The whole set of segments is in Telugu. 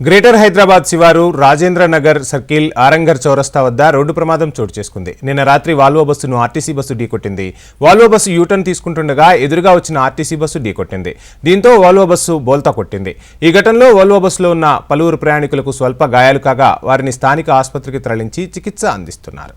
గ్రేటర్ హైదరాబాద్ శివారు రాజేంద్ర నగర్ సర్కిల్ ఆరంగర్ చౌరస్తా వద్ద రోడ్డు ప్రమాదం చోటు చేసుకుంది. నిన్న రాత్రి వాల్వో బస్సును ఆర్టీసీ బస్సు ఢీకొట్టింది. వాల్వో బస్సు యూటర్న్ తీసుకుంటుండగా ఎదురుగా వచ్చిన ఆర్టీసీ బస్సు ఢీకొట్టింది. దీంతో వాల్వో బస్సు బోల్తా కొట్టింది. ఈ ఘటనలో వాల్వో బస్సులో ఉన్న పలువురు ప్రయాణికులకు స్వల్ప గాయాలు కాగా వారిని స్థానిక ఆసుపత్రికి తరలించి చికిత్స అందిస్తున్నారు.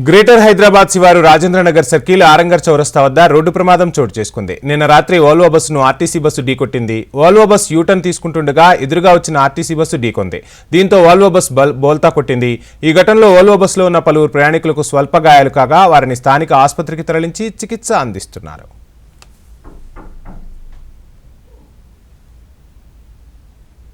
గ్రేటర్ హైదరాబాద్ శివారు రాజేంద్ర నగర్ సర్కిల్ ఆరంగర్ చౌరస్తా వద్ద రోడ్డు ప్రమాదం చోటు చేసుకుంది. నిన్న రాత్రి ఓల్వో బస్సును ఆర్టీసీ బస్సు ఢీకొట్టింది ఓల్వో బస్సు యూటర్న్ తీసుకుంటుండగా ఎదురుగా వచ్చిన ఆర్టీసీ బస్సు ఢీకొంది దీంతో ఓల్వో బస్ బల్- బోల్తా కొట్టింది. ఈ ఘటనలో ఓల్వో బస్సులో ఉన్న పలువురు ప్రయాణికులకు స్వల్ప గాయాలు కాగా వారిని స్థానిక ఆసుపత్రికి తరలించి చికిత్స అందిస్తున్నారు.